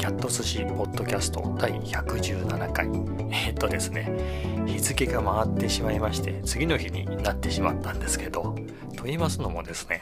キャット寿司ポッドキャスト第117回。え、っとですね日付が回ってしまいまして次の日になってしまったんですけどと言いますのもですね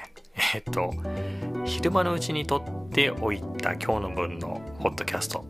え、っと昼間のうちに撮っておいた今日の分のポッドキャスト。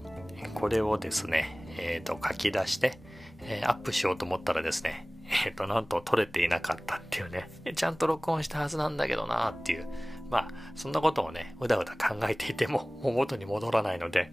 これをですねえ、っと書き出して、えアップしようと思ったらですねえっ、と、なんと撮れていなかったっていうね、ちゃんと録音したはずなんだけどなっていう、まあ、そんなことをね、うだうだ考えていても、も う元に戻らないので、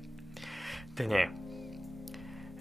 でね、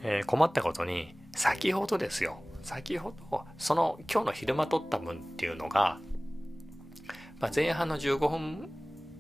えー、困ったことに、先ほどですよ、先ほど、その今日の昼間撮った分っていうのが、まあ、前半の15分、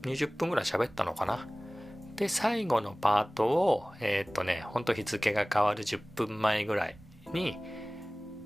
20分ぐらい喋ったのかな。で、最後のパートを、えー、っとね、ほんと日付が変わる10分前ぐらいに、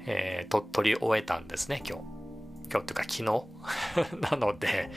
えー、と取り終えたんですね今日。今日っていうか昨日？なので、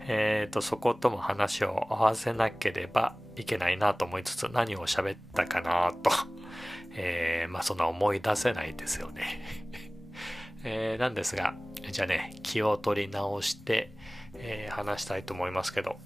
えーと、そことも話を合わせなければいけないなと思いつつ何を喋ったかなと、えー、まあそんな思い出せないですよね、えー、なんですがじゃあね気を取り直して、えー、話したいと思いますけど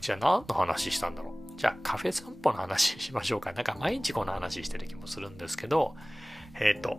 じゃあ何の話したんだろう？じゃあカフェ散歩の話しましょうか。なんか毎日この話してる気もするんですけどえっ、ー、と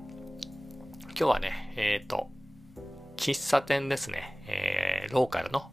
今日はね、えっ、ー、と、喫茶店ですね、えー、ローカルの、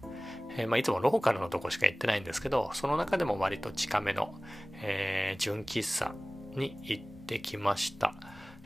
えー、まあ、いつもローカルのとこしか行ってないんですけど、その中でも割と近めの、えー、純喫茶に行ってきました。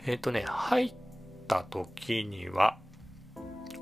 えっ、とね、入った時には、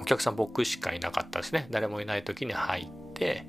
お客さん僕しかいなかったですね。誰もいない時に入って、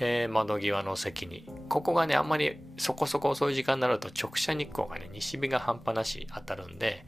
えー、窓際の席に。ここがね、あんまりそこそこ遅い時間になると直射日光がね、西日が半端なし当たるんで、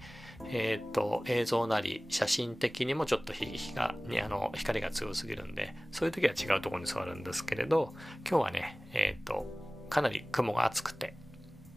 えっ、ー、と、映像なり写真的にもちょっと日が、にあの、光が強すぎるんで、そういう時は違うところに座るんですけれど、今日はね、えっ、ー、と、かなり雲が厚くて、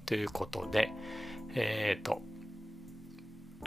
ということで、えっ、ー、と、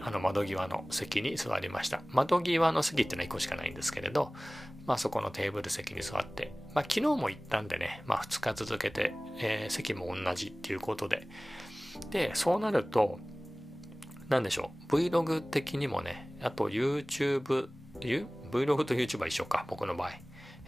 あの窓際の席に座りました。窓際の席ってのは1個しかないんですけれど、まあそこのテーブル席に座って、まあ昨日も行ったんでね、まあ2日続けて、えー、席も同じっていうことで、で、そうなると、何でしょう？Vlog 的にもねあと YouTube Vlog と YouTube は一緒か僕の場合。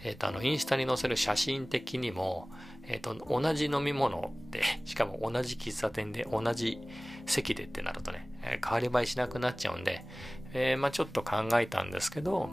えっ、ー、とあのインスタに載せる写真的にもえっ、ー、と同じ飲み物で しかも同じ喫茶店で同じ席でってなるとね、えー、変わり映えしなくなっちゃうんで、えまあちょっと考えたんですけど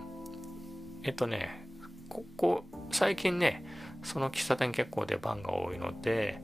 えっ、とねここ最近ねその喫茶店結構出番が多いので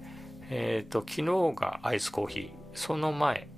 えっ、と昨日がアイスコーヒー。その前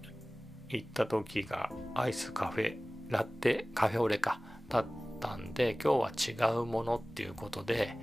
行った時がアイスカフェラテカフェオレかだったんで今日は違うものっていうことで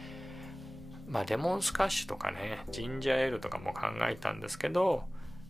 まあレモンスカッシュとかねジンジャーエールとかも考えたんですけど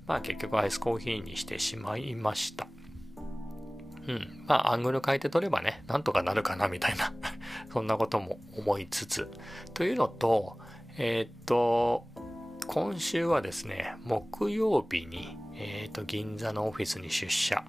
まあ結局アイスコーヒーにしてしまいました。うん。まあアングル変えて取ればねなんとかなるかなみたいな そんなことも思いつつ。というのとえー、っと今週はですね木曜日にえーと、銀座のオフィスに出社、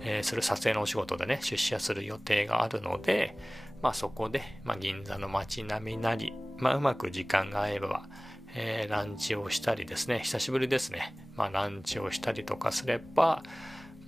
えー、する撮影のお仕事でね出社する予定があるので、まあ、そこで、まあ、銀座の街並みなり、まあ、うまく時間が合えば、えー、ランチをしたりですね久しぶりですね、まあ、ランチをしたりとかすれば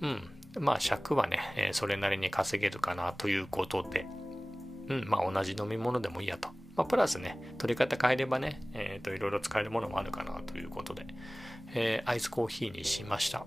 うんまあ尺はね、え、それなりに稼げるかなということで、うんまあ、同じ飲み物でもいいやと。まあ、プラスね、取り方変えればね、えっ、ー、と、いろいろ使えるものもあるかなということで、えー、アイスコーヒーにしました。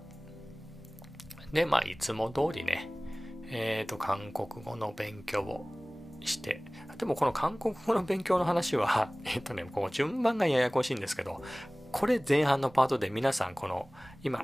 で、まあ、いつも通りね、えっ、ー、と、韓国語の勉強をして、でもこの韓国語の勉強の話は、えっ、とね、こう順番がややこしいんですけど、これ前半のパートで皆さんこの、今、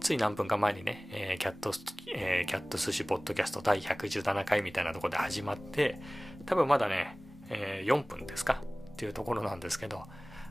つい何分か前にね、えー、キャット、えー、キャット寿司ポッドキャスト第117回みたいなとこで始まって、多分まだね、えー、4分ですか？っていうところなんですけど、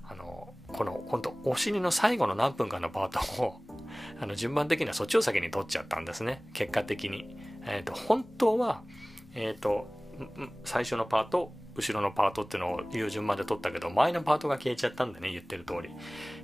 あの、この本当お尻の最後の何分かのパートを、あの、順番的にはそっちを先に取っちゃったんですね。結果的に。えっ、ー、と、本当は、えっ、ー、と、最初のパート、後ろのパートっていうのを言う順番で取ったけど、前のパートが消えちゃったんでね、言ってる通り。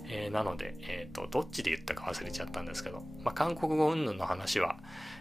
えー、なので、えっ、と、どっちで言ったか忘れちゃったんですけど、まあ、韓国語云々の話は、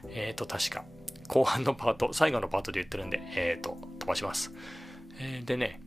えっ、と、確か、後半のパート、最後のパートで言ってるんで、えっ、と、飛ばします。えー、でね、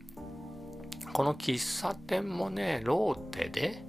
この喫茶店もね、ローテで、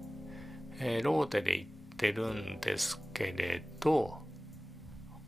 えー、ローテで行ってるんですけれど、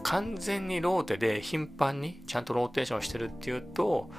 完全にローテで頻繁にちゃんとローテーションしてるっていうと、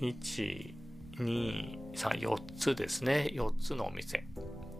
1、2、3、4つですね。4つのお店。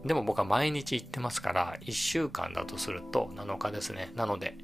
でも僕は毎日行ってますから、1週間だとすると7日ですね。なので、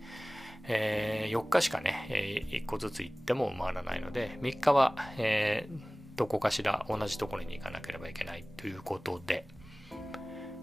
えー、4日しかね、えー、1個ずつ行っても回らないので、3日は、えー、どこかしら同じところに行かなければいけないということで、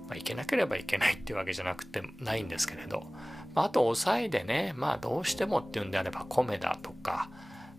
まあ、行けなければいけないっていうわけじゃなくてないんですけれど、まあ、あと抑えでね、まあどうしてもっていうんであればコメダとか、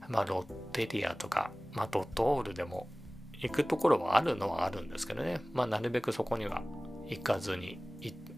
まあロッテリアとか、まあドトールでも行くところはあるのはあるんですけどね、まあなるべくそこには行かずに、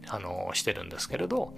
あの、してるんですけれど、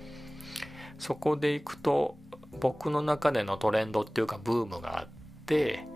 そこで行くと僕の中でのトレンドっていうかブームがあって、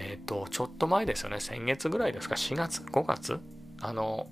えっ、ー、と、ちょっと前ですよね、先月ぐらいですか、4月 ?5 月？あの、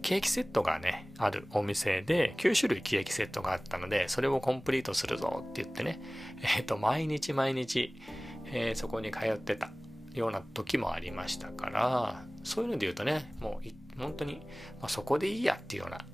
ケーキセットがね、あるお店で、9種類ケーキセットがあったので、それをコンプリートするぞって言ってね、えっ、ー、と、毎日毎日、えー、そこに通ってたような時もありましたから、そういうので言うとね、もう本当に、まあ、そこでいいやっていうような、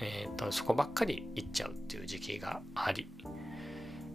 えっ、ー、と、そこばっかり行っちゃうっていう時期があり、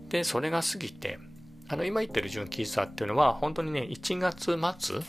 で、それが過ぎて、あの、今言ってる純喫茶っていうのは、本当にね、1月末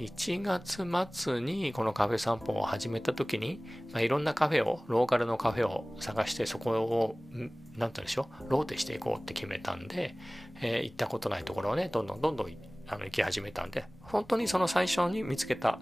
1月末にこのカフェ散歩を始めた時に、まあ、いろんなカフェを、ローカルのカフェを探してそこを、なんて言うんでしょう、ローテしていこうって決めたんで、えー、行ったことないところをね、どんどんどんどんあの行き始めたんで、本当にその最初に見つけた、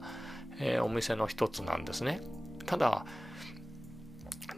えー、お店の一つなんですね。ただ、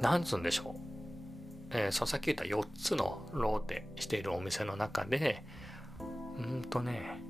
なんつうんでしょう。えー、さっき言った4つのローテしているお店の中で、うんとね、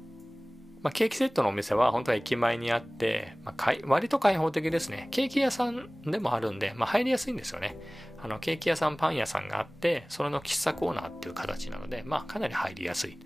まあ、ケーキセットのお店は本当は駅前にあって、まあ、割と開放的ですね。ケーキ屋さんでもあるんで、まあ、入りやすいんですよね。あの、ケーキ屋さん、パン屋さんがあって、それの喫茶コーナーっていう形なので、まあ、かなり入りやすい。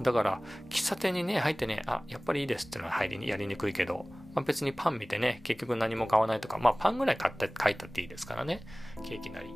だから、喫茶店にね、入ってね、あ、やっぱりいいですっていうのは入りに、やりにくいけど、まあ、別にパン見てね、結局何も買わないとか、まあ、パンぐらい買って、書いたっていいですからね。ケーキなり。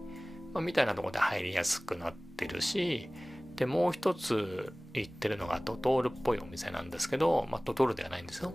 まあ、みたいなとこで入りやすくなってるし、で、もう一つ行ってるのがドトールっぽいお店なんですけど、まあ、ドトールではないんですよ。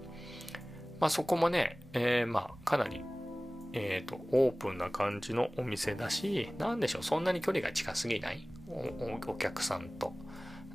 まあ、そこもね、えー、まあ、かなり、え、ー、と、オープンな感じのお店だし、なんでしょう、そんなに距離が近すぎない？お客さんと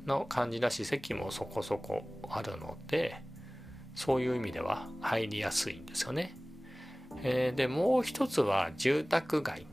の感じだし、席もそこそこあるので、そういう意味では入りやすいんですよね。えー、で、もう一つは住宅街。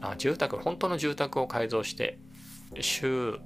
あ住宅、本当の住宅を改造して、週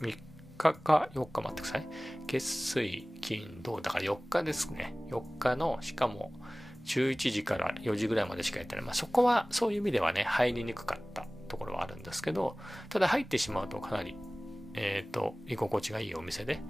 3日か4日待ってください。月水金土だから4日ですね。4日のしかも11時から4時ぐらいまでしかやってない。まあ、そこはそういう意味ではね入りにくかったところはあるんですけどただ入ってしまうとかなりえっ、ー、と居心地がいいお店で、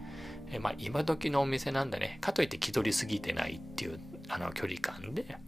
えー、まあ今時のお店なんでねかといって気取りすぎてないっていうあの距離感で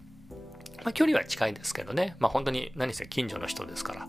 まあ距離は近いですけどねまあ本当に何せ近所の人ですから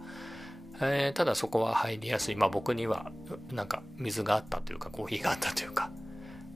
えー、ただそこは入りやすい。まあ僕にはなんか水があったというかコーヒーがあったというか、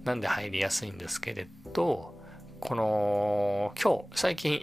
なんで入りやすいんですけれど、この今日最近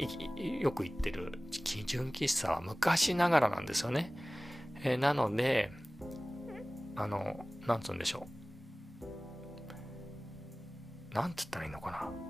よく行ってる基準喫茶は昔ながらなんですよね。えー、なので、あの、なんつうんでしょう。なんつったらいいのかな。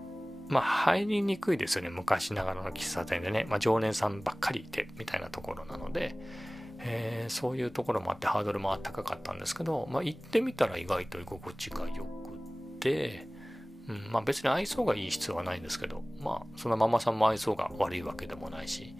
まあ入りにくいですよね。昔ながらの喫茶店でね。まあ常連さんばっかりいてみたいなところなので、えー、そういうところもあってハードルも高かったんですけど、まあ、行ってみたら意外と居心地が良くて、うんまあ、別に愛想がいい必要はないんですけど、まあ、そのママさんも愛想が悪いわけでもないし、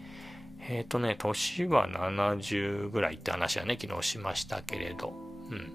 えっ、ー、とね、年は70ぐらいって話はね、昨日しましたけれど、うん。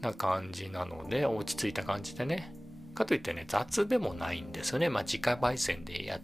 な感じなので、落ち着いた感じでね。かといってね、雑でもないんですよね。まあ、自家焙煎でやっ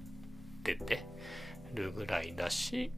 ててるぐらいだし、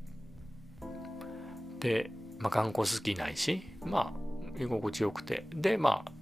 で、まあ、頑固好きないし、まあ、居心地よくて。で、まあ、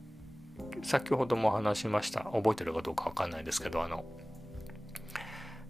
先ほども話しました。覚えてるかどうかわかんないですけど、あの、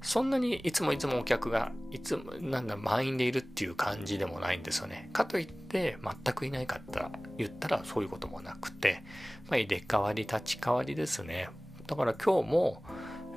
そんなにいつもいつもお客がいつもなんだ満員でいるっていう感じでもないんですよね。かといって全くいないかったら言ったらそういうこともなくて、まあ、入れ替わり立ち替わりですね。だから今日も、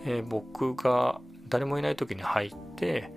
えー、僕が誰もいない時に入って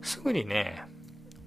すぐにね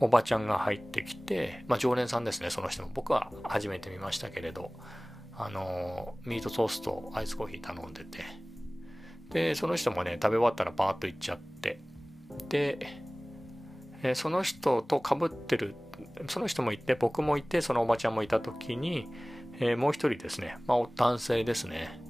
おばちゃんが入ってきて、まあ、常連さんですね、その人も。僕は初めて見ましたけれど、あの、ミートソースとアイスコーヒー頼んでて、で、その人もね、食べ終わったらパーッと行っちゃって、で、えその人とかぶってる、その人もいて、僕もいて、そのおばちゃんもいた時に、えー、もう一人ですね、まあ、男性ですね。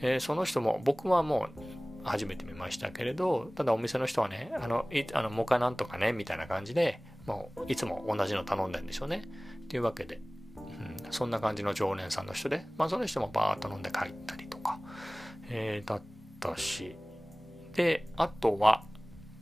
えー、その人も、僕はもう、初めて見ましたけれど、ただお店の人はね、あの、いあのモカなんとかね、みたいな感じで、もういつも同じの頼んでんでしょうね。っていうわけで、うん、そんな感じの常連さんの人で、まあその人もバーッと飲んで帰ったりとか、えー、だったし、で、あとは、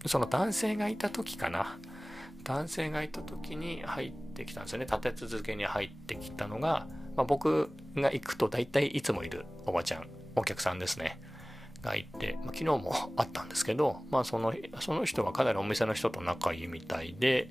その男性がいた時かな。男性がいた時に入ってきたんですよね。立て続けに入ってきたのが、まあ、僕が行くと大体いつもいるおばちゃん、お客さんですね。がいて、まあ、昨日も あったんですけど、まあ、そのその人はかなりお店の人と仲いいみたいで、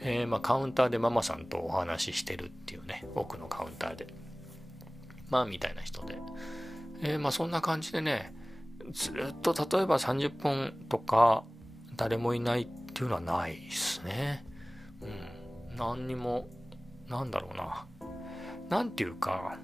えー、まあカウンターでママさんとお話ししてるっていうね奥のカウンターで。まあみたいな人で、えー、まあそんな感じでねずっと例えば30分とか誰もいないっていうのはないですね。うん。何にもなんだろうな。何ていうか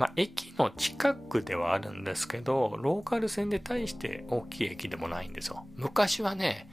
まあ、駅の近くではあるんですけど、ローカル線で大して大きい駅でもないんですよ。昔はね、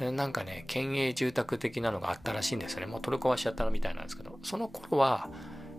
なんかね、県営住宅的なのがあったらしいんですよね。もう取り壊しちゃったみたいなんですけど、その頃は、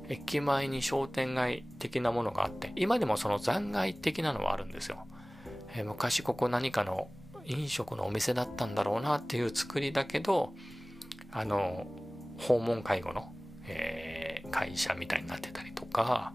駅前に商店街的なものがあって、今でもその残骸的なのはあるんですよ。え昔ここ何かの飲食のお店だったんだろうなっていう作りだけど、あの、訪問介護の、えー、会社みたいになってたりとか、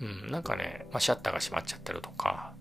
うん、なんかね、まあ、シャッターが閉まっちゃってるとか、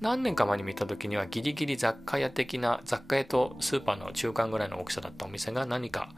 何年か前に見た時にはギリギリ雑貨屋的な雑貨屋とスーパーの中間ぐらいの大きさだったお店が何か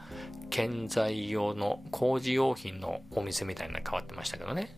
建材用の工事用品のお店みたいなの変わってましたけどね。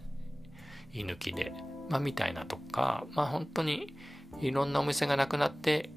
居抜きで。まあみたいなとか。まあ本当にいろんなお店がなくなって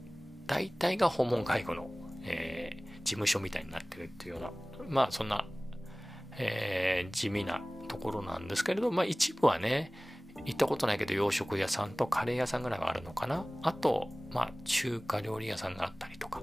大体が訪問介護の、えー、事務所みたいになってるっていうような。まあそんな、えー、地味なところなんですけれどまあ一部はね行ったことないけど洋食屋さんとカレー屋さんぐらいはあるのかなあと、まあ中華料理屋さんがあったりとか。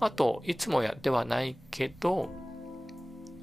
あと、いつもやってはないけど、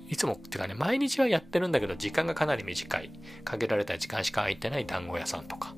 いつもっていうかね、毎日はやってるんだけど、時間がかなり短い。限られた時間しか空いてない団子屋さんとか。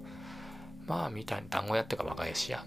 まあ、みたいな団子屋っていうか和菓子屋。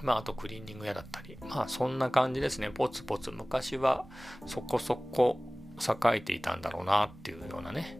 まあ、あとクリーニング屋だったり。まあ、そんな感じですね。ポツポツ。昔はそこそこ栄えていたんだろうなっていうようなね。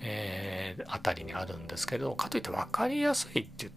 えー、あたりにあるんですけどかといって分かりやすいって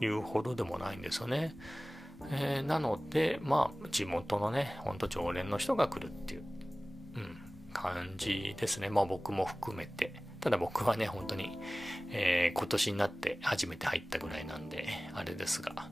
いうほどでもないんですよね。えー、なのでまあ地元のねほんと常連の人が来るっていう、うん、感じですねまあ僕も含めてただ僕はね本当に、えー、今年になって初めて入ったぐらいなんであれですが。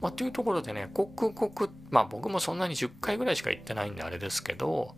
まあ、というところでね、刻々、まあ僕もそんなに10回ぐらいしか行ってないんであれですけど、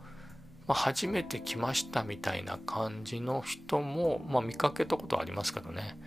まあ、初めて来ましたみたいな感じの人も、まあ、見かけたことありますけどね。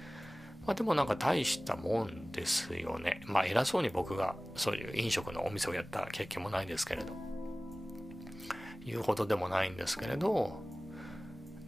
まあ、でもなんか大したもんですよね。まあ偉そうに僕がそういう飲食のお店をやった経験もないですけれど。言うほどでもないんですけれど、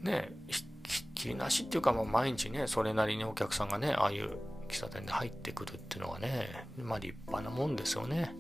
ね、ひっきりなしっていうか、まあ、毎日ね、それなりにお客さんがね、ああいう喫茶店で入ってくるっていうのはね、まあ立派なもんですよね。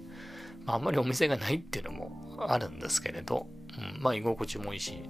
まあ、あんまりお店がないっていうのもあるんですけれど、うん、まあ居心地もいいし、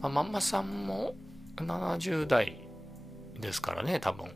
まあ、ママさんも70代ですからね、多分。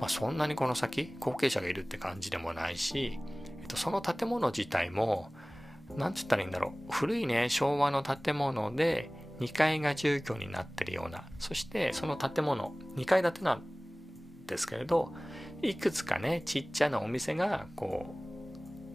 まあ、そんなにこの先、後継者がいるって感じでもないし、えっと、その建物自体も、なんつったらいいんだろう。古いね、昭和の建物で、2階が住居になってるような、そしてその建物、2階建てなんですけれど、いくつかね、ちっちゃなお店が、こ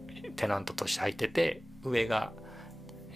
う、テナントとして入ってて、上が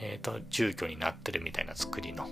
え、ー、と、住居になってるみたいな作りの、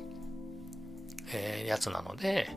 えー、やつなので、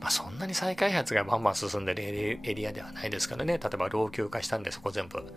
まあ、そんなに再開発がバンバン進んでるエリアではないですからね。例えば老朽化したんでそこ全部、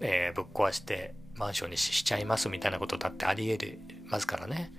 えー、ぶっ壊してマンションにしちゃいますみたいなことだってあり得ますからね。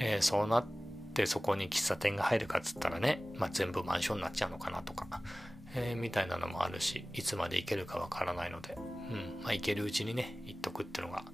えー、そうなってそこに喫茶店が入るかっつったらね、まあ、全部マンションになっちゃうのかなとか、えー、みたいなのもあるし、いつまで行けるかわからないので、うん、まあ、行けるうちにね、行っとくっていうのが、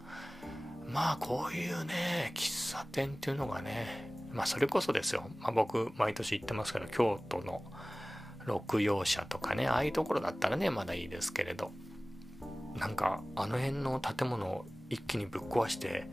まあこういうね、喫茶店っていうのがね、まあそれこそですよ。まあ僕毎年行ってますから、京都の六葉社とかね、ああいうところだったらね、まだいいですけれど、なんかあの辺の建物を一気にぶっ壊して、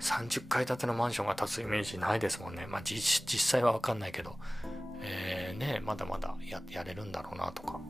30階建てのマンションが建つイメージないですもんね。まあ実際はわかんないけど、えー、ね、まだまだややれるんだろうなとか。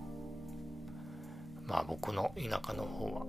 まあ僕の田舎の方は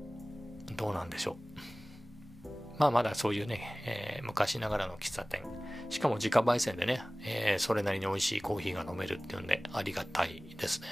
どうなんでしょう。まあまだそういうね、えー、昔ながらの喫茶店。しかも自家焙煎でね、えー、それなりに美味しいコーヒーが飲めるっていうんでありがたいですね。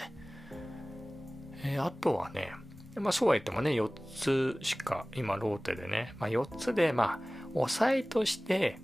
えー、あとはね、まあそうは言ってもね、4つしか今ローテでね、まあ4つで、まあ抑えとして、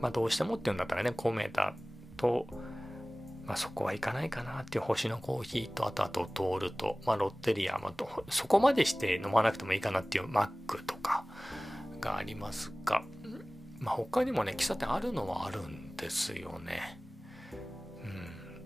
まあどうしてもっていうんだったらね、コメダと、まあそこはいかないかなっていう星のコーヒーと、あとあとトールと、まあロッテリア、まあそこまでして飲まなくてもいいかなっていうマックとかがありますが、まあ他にもね、喫茶店あるのはあるんですよね。うん。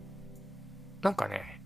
なんかね、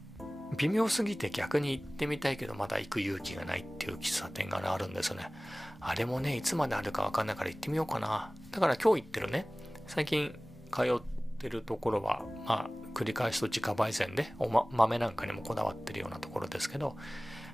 微妙すぎて逆に行ってみたいけどまだ行く勇気がないっていう喫茶店があるんですよね。あれもね、いつまであるかわかんないから行ってみようかな。だから今日行ってるね、最近通ってるところは、まあ、繰り返しと自家焙煎でお、ま、豆なんかにもこだわってるようなところですけど、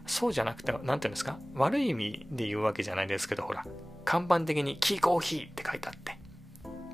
そうじゃなくて、何て言うんですか？悪い意味で言うわけじゃないですけど、ほら、看板的にキーコーヒーって書いてあって、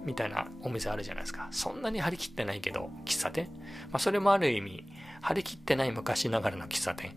みたいなお店あるじゃないですか。そんなに張り切ってないけど、喫茶店まあ、それもある意味、張り切ってない昔ながらの喫茶店。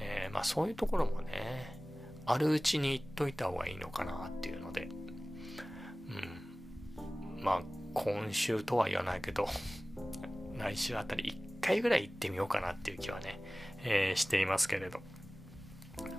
えー、まあそういうところもね、あるうちに行っといた方がいいのかなっていうので、うん。まあ今週とは言わないけど、来週あたり1回ぐらい行ってみようかなっていう気はね、えー、していますけれど。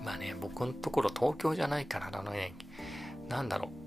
まあね、僕のところ東京じゃないからなのね、なんだろう、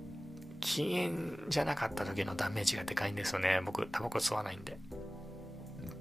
禁煙じゃなかった時のダメージがでかいんですよね。僕、タバコ吸わないんで。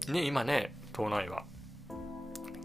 ね、今ね、島内は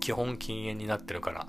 基本禁煙になってるから、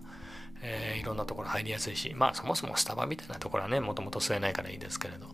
えー、いろんなところ入りやすいし、まあそもそもスタバみたいなところはね、もともと吸えないからいいですけれど、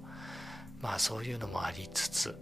まあそういうのもありつつ、うん、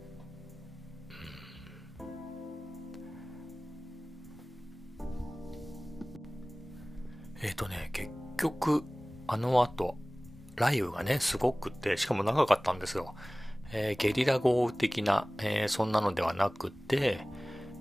えっ、ー、とね、結局、あの後、雷雨がね、すごくて、しかも長かったんですよ。えー、ゲリラ豪雨的な、えー、そんなのではなくて、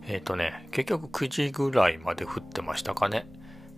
えっ、ー、とね、結局9時ぐらいまで降ってましたかね。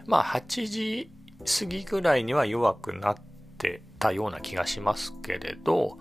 まあ8時過ぎぐらいには弱くなってたような気がしますけれど、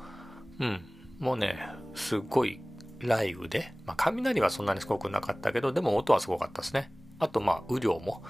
うん、もうね、すごい雷雨で、まあ雷はそんなにすごくなかったけど、でも音はすごかったですね。あとまあ雨量も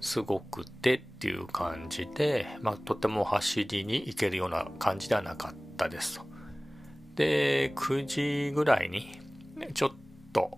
すごくてっていう感じで、まあとても走りに行けるような感じではなかったですと。で、9時ぐらいに、ちょっと、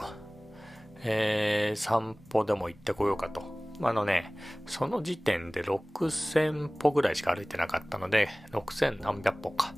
えー、散歩でも行ってこようかと。あのね、その時点で6000歩ぐらいしか歩いてなかったので、6000何百歩か。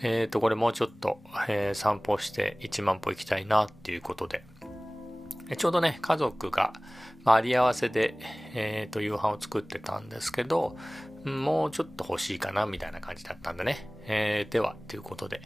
えっ、ー、と、これもうちょっと、えー、散歩して1万歩行きたいなっていうことで、ちょうどね、家族が、まあ、あり合わせで、えっ、ー、と、夕飯を作ってたんですけど、もうちょっと欲しいかな、みたいな感じだったんでね。えー、では、ということで、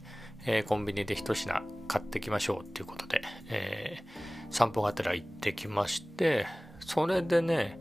えー、コンビニで一品買ってきましょうっていうことで、えー散歩がてら行ってきまして、それでね、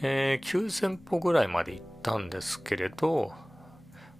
えー、9000歩ぐらいまで行ったんですけれど、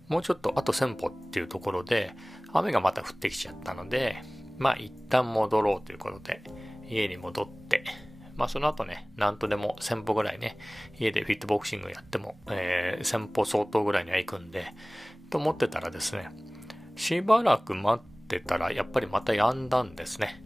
もうちょっとあと1000歩っていうところで、雨がまた降ってきちゃったので、まあ一旦戻ろうということで、家に戻って、まあその後ね、なんとでも1000歩ぐらいね、家でフィットボクシングやっても、えー、1000歩相当ぐらいには行くんで、と思ってたらですね、しばらく待ってたら、やっぱりまた止んだんですね。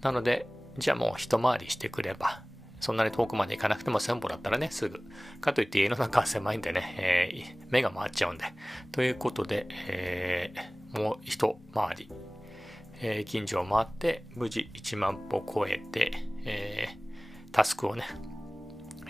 なので、じゃあもう一回りしてくれば、そんなに遠くまで行かなくても1000歩だったらね、すぐ。かといって家の中は狭いんでね、えー、目が回っちゃうんで。ということで、えー、もう一回り、え、近所を回って、無事1万歩超えて、えー、タスクをね、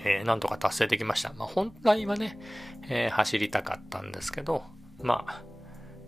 えー、なんとか達成できました。まあ、本来はね、えー、走りたかったんですけど、まあ、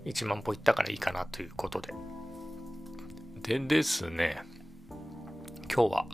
1万歩行ったからいいかなということで。でですね、今日は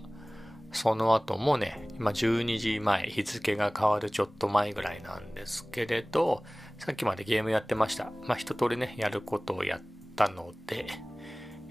その後もね、今12時前、日付が変わるちょっと前ぐらいなんですけれど、さっきまでゲームやってました。まあ一通りね、やることをやったので、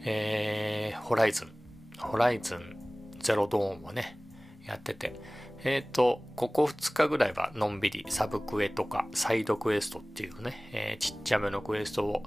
えー、ホライズン、ホライズンゼロドーンをね、やってて、えっ、ー、と、ここ2日ぐらいはのんびりサブクエとかサイドクエストっていうね、えー、ちっちゃめのクエストを、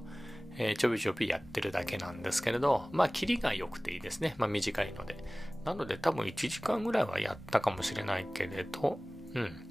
えー、ちょびちょびやってるだけなんですけれど、まあ、キリが良くていいですね。まあ、短いので。なので多分1時間ぐらいはやったかもしれないけれど、うん。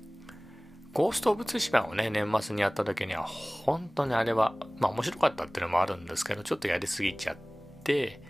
ゴースト・オブ・ツシバをね、年末にやった時には、本当にあれは、まあ面白かったっていうのもあるんですけど、ちょっとやりすぎちゃって、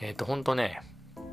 えっ、ー、と、本当ね、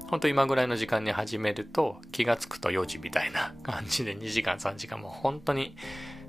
本当今ぐらいの時間に始めると、気がつくと4時みたいな感じで2時間3時間も本当に、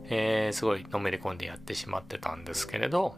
えー、すごいのめり込んでやってしまってたんですけれど、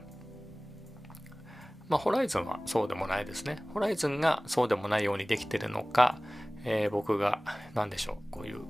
まあ、ホライズンはそうでもないですね。ホライズンがそうでもないようにできてるのか、えー、僕が何でしょう、こういう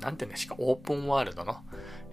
なんていうんですか、オープンワールドの、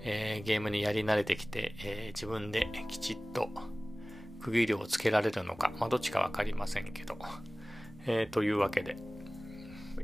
えー、ゲームにやり慣れてきて、え、自分できちっと区切りをつけられるのか、まあ、どっちかわかりませんけど、えー、というわけで、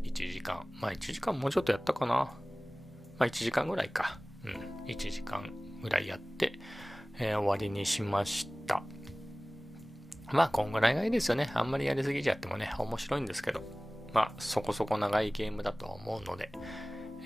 1時間、まあ1時間もうちょっとやったかな。まあ1時間ぐらいか。うん、1時間ぐらいやって、えー、終わりにしました。まあこんぐらいがいいですよね。あんまりやりすぎちゃってもね、面白いんですけど、まあそこそこ長いゲームだと思うので、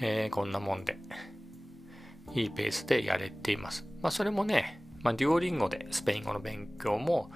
えー、こんなもんで、いいペースでやれています。まあそれもね、まあ、デュオリンゴでスペイン語の勉強も、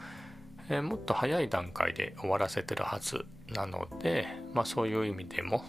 えー、もっと早い段階で終わらせてるはずなので、まあそういう意味でも、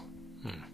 うん。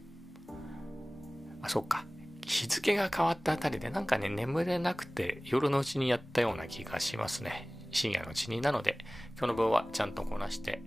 あ、そっか。日付が変わったあたりでなんかね、眠れなくて夜のうちにやったような気がしますね。深夜のうちに。なので、今日の分はちゃんとこなして、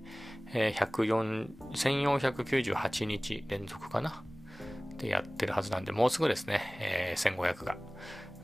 えー、1498日連続かな？でやってるはずなんで、もうすぐですね、えー、1500が。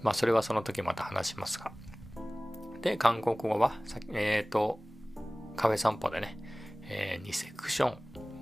まあ、それはその時また話しますが。で、韓国語は、えっ、ー、と、カフェ散歩でね、えー、2セクション。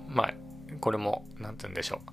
まあ、これも、なんて言うんでしょう。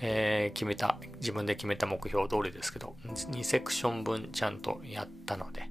えー、決めた、自分で決めた目標通りですけど、2セクション分ちゃんとやったので、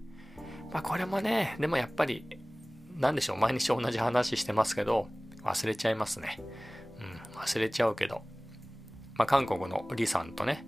まあこれもね、でもやっぱり、なんでしょう、毎日同じ話してますけど、忘れちゃいますね。うん、忘れちゃうけど、まあ韓国のリさんとね、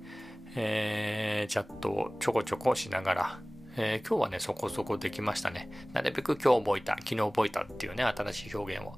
えー、チャットをちょこちょこしながら、えー、今日はね、そこそこできましたね。なるべく今日覚えた、昨日覚えたっていうね、新しい表現を、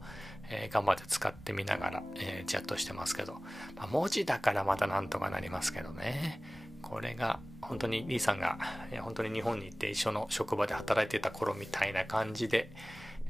えー、頑張って使ってみながら、えー、チャットしてますけど、まあ、文字だからまたなんとかなりますけどね。これが本当にリーさんが本当に日本に行って一緒の職場で働いてた頃みたいな感じで、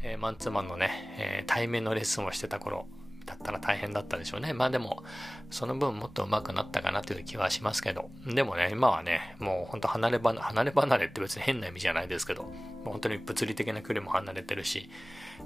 えー、マンツーマンのね、えー、対面のレッスンをしてた頃だったら大変だったでしょうね。まあでも、その分もっと上手くなったかなという気はしますけど、でもね、今はね、もう本当離れ離れ、離れ離れって別に変な意味じゃないですけど、本当に物理的な距離も離れてるし、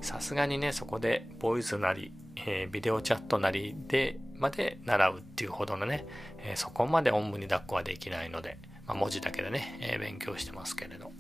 さすがにね、そこでボイスなり、えー、ビデオチャットなりでまで習うっていうほどのね、えー、そこまでおんぶに抱っこはできないので、まあ、文字だけでね、えー、勉強してますけれど。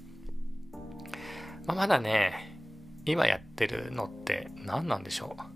まあ、まだね、今やってるのって何なんでしょう。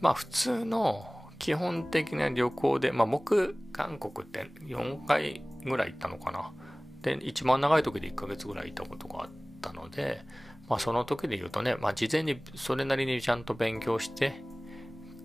まあ普通の基本的な旅行で、まあ僕、韓国って4回ぐらい行ったのかな。で、一番長い時で1ヶ月ぐらい行ったことがあったので、まあその時で言うとね、まあ事前にそれなりにちゃんと勉強して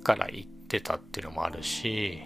から行ってたっていうのもあるし、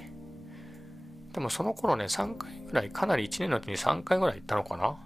でもその頃ね、3回ぐらい、かなり1年のうちに3回ぐらい行ったのかな。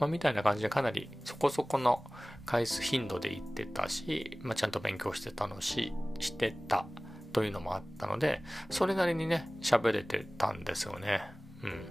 まあ、みたいな感じでかなりそこそこの回数頻度で行ってたし、まあ、ちゃんと勉強してたのし、してたというのもあったので、それなりにね、喋れてたんですよね。うん。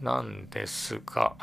なんですが、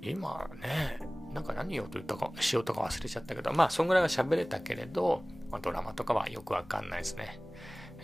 今ね、なんか何言おうと言ったか、しようとか忘れちゃったけど、まあ、そんぐらいは喋れたけれど、まあ、ドラマとかはよくわかんないですね。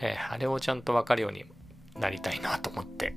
えー、あれをちゃんとわかるようになりたいなと思って、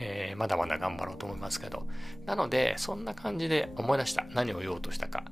えー、まだまだ頑張ろうと思いますけど。なので、そんな感じで思い出した。何を言おうとしたか。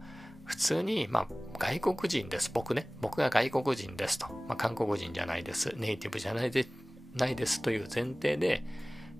普通に、まあ、外国人です。僕ね。僕が外国人ですと。まあ、韓国人じゃないです。ネイティブじゃないでないですという前提で、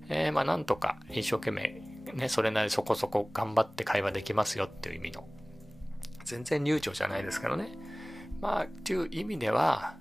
えー、まあ、なんとか一生懸命、ね、それなりそこそこ頑張って会話できますよっていう意味の。全然流暢じゃないですけどね。まあ、っていう意味では、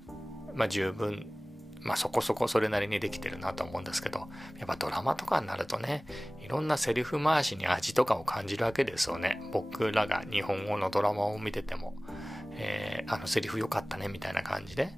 まあ、十分まあそこそこそれなりにできてるなと思うんですけど、やっぱドラマとかになるとね、いろんなセリフ回しに味とかを感じるわけですよね。僕らが日本語のドラマを見てても、えー、あのセリフ良かったねみたいな感じで。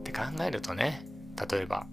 って考えるとね、例えば、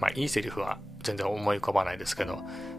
まあいいセリフは全然思い浮かばないですけど、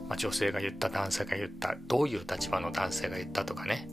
まあ、女性が言った男性が言ったどういう立場の男性が言ったとかね、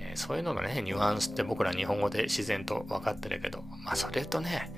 え、そういうののねニュアンスって僕ら日本語で自然と分かってるけどまあそれとね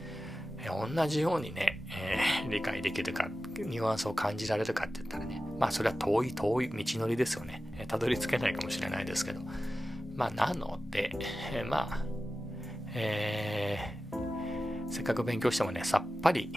同じようにね、えー、理解できるか、ニュアンスを感じられるかって言ったらね、まあそれは遠い遠い道のりですよね。たどり着けないかもしれないですけど。まあなので、えー、まあ、えー、せっかく勉強してもね、さっぱり、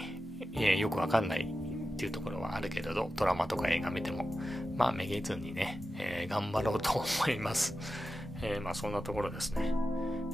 え、よくわかんないっていうところはあるけれど、ドラマとか映画見ても、まあめげずにね、え、頑張ろうと思います。え、まあそんなところですね。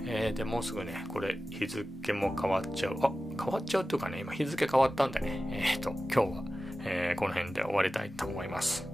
えー、で、もうすぐね、これ日付も変わっちゃう。あ、変わっちゃうというかね、今日付変わったんでね、えっ、ー、と、今日は、えー、この辺で終わりたいと思います。